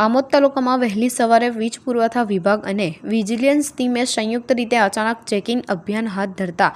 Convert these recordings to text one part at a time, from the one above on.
આમોદ તાલુકામાં વહેલી સવારે વીજ પુરવઠા વિભાગ અને વિજિલન્સ ટીમે સંયુક્ત રીતે અચાનક ચેકિંગ અભિયાન હાથ ધરતા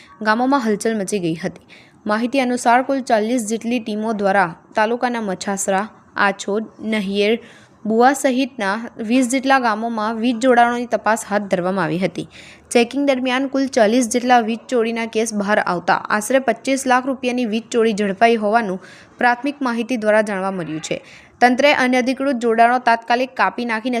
ગામોમાં હલચલ મચી ગઈ હતી. માહિતી અનુસાર કુલ ચાલીસ જેટલી ટીમો દ્વારા તાલુકાના મછાસરા, આછોદ, નહિયેર, બુવા સહિતના વીસ જેટલા ગામોમાં વીજ જોડાણોની તપાસ હાથ ધરવામાં આવી હતી. ચેકિંગ દરમિયાન કુલ ચાલીસ જેટલા વીજ ચોરીના કેસ બહાર આવતા આશરે પચીસ લાખ રૂપિયાની વીજ ચોરી ઝડપાઈ હોવાનું પ્રાથમિક માહિતી દ્વારા જાણવા મળ્યું છે. તંત્રે અનધિકૃત જોડાણો તાત્કાલિક કાપી નાખીને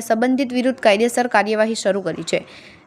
સંબંધિત વિરુદ્ધ કાયદેસર કાર્યવાહી શરૂ કરી છે.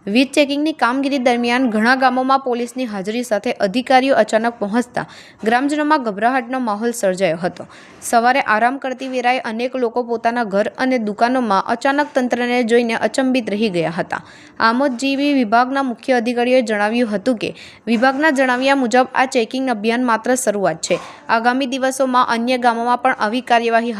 વીજ ચેકિંગની કામગીરી દરમિયાન ઘણા ગામોમાં પોલીસની હાજરી સાથે અધિકારીઓ અચાનક પહોંચતા ગ્રામજનોમાં ગભરાહટનો માહોલ સર્જાયો હતો. સવારે આરામ કરતી વેરાએ અનેક લોકો પોતાના ઘર અને દુકાનોમાં અચાનક તંત્રને જોઈને અચંબિત રહી ગયા હતા. આમોદજીવી વિભાગના મુખ્ય અધિકારીઓએ જણાવ્યું હતું કે, વિભાગના જણાવ્યા મુજબ આ ચેકિંગ અભિયાન માત્ર શરૂઆત છે. આગામી દિવસોમાં અન્ય ગામોમાં પણ આવી કાર્યવાહી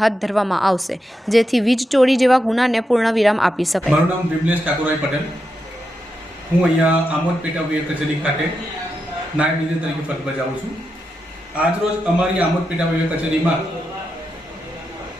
હાથ ધરવામાં આવશે, જેથી વીજ ચોરી જેવા ગુનાને પૂર્ણ વિરામ આપી શકાય. મારું નામ ઠાકોરભાઈ પટેલ. હું અહીંયા આમોદ પેટા વિભાગ કચેરી ખાતે નાયબ ઇજનેર તરીકે ફરજ બજાવું છું. આજરોજ અમારી આમોદ પેટા વિભાગ કચેરીમાં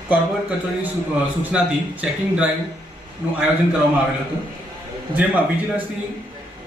કોર્પોરેટ કચેરીની સૂચનાથી ચેકિંગ ડ્રાઈવનું આયોજન કરવામાં આવેલું હતું. જેમાં વિજિલન્સની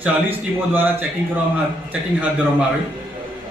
ચાલીસ ટીમો દ્વારા ચેકિંગ કરવામાં ચેકિંગ હાથ ધરવામાં આવેલ.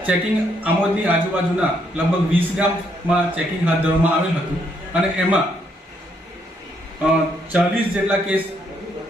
ચેકિંગ આમોદની આજુબાજુના લગભગ વીસ ગામમાં ચેકિંગ હાથ ધરવામાં આવેલ હતું. અને એમાં ચાલીસ જેટલા કેસ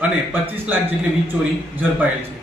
અને પચીસ લાખ જેટલી વીજ ચોરી ઝડપાયેલ છે.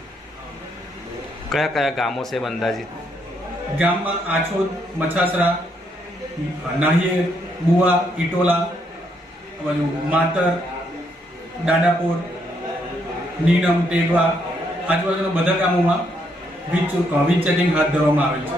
કયા કયા ગામો છે અંદાજિત ગામમાં આછોદ મછાસરા નાહિયેર બુવા ઇટોલા બાજુ માતર દાદાપુર નીનમ ટેગવા આજુબાજુના બધા ગામોમાં વીજ વીજ ચેકિંગ હાથ ધરવામાં આવેલ છે.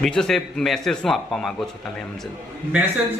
બીજો સાહેબ મેસેજ શું આપવા માંગો છો તમે એમ મેસેજ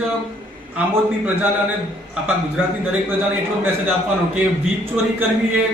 આમોદની પ્રજાને અને આપણા ગુજરાતની દરેક પ્રજાને એટલો જ મેસેજ આપવાનો કે વીજ ચોરી કરવી એ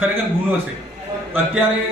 ખરેખર ગુનો છે. અત્યારે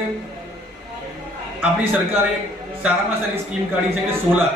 આપણી સરકારે સારામાં સારી સ્કીમ કાઢી છે કે સોલાર.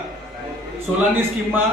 સોલારની સ્કીમમાં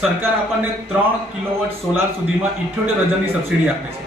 સરકાર આપણને ત્રણ કિલોવોટ સોલાર સુધીમાં ઇઠ્યોતેર હજારની સબસિડી આપે છે.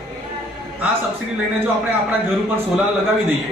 આ સબસિડી લઈને જો આપણે આપણા ઘર ઉપર સોલાર લગાવી દઈએ,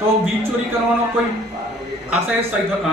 તો વીજ ચોરી કરવાનો કોઈ આશય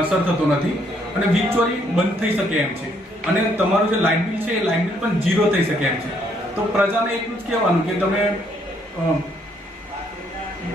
સર થતો નથી અને વીજ ચોરી બંધ થઈ શકે એમ છે. અને તમારું જે લાઇટ બિલ છે, એ લાઇટ બિલ પણ ઝીરો થઈ શકે એમ છે. તો પ્રજાને એટલું જ કહેવાનું કે તમે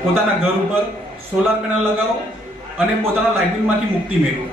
પોતાના ઘર ઉપર સોલાર પેનલ લગાવો અને પોતાના લાઇટ બિલમાંથી મુક્તિ મેળવો.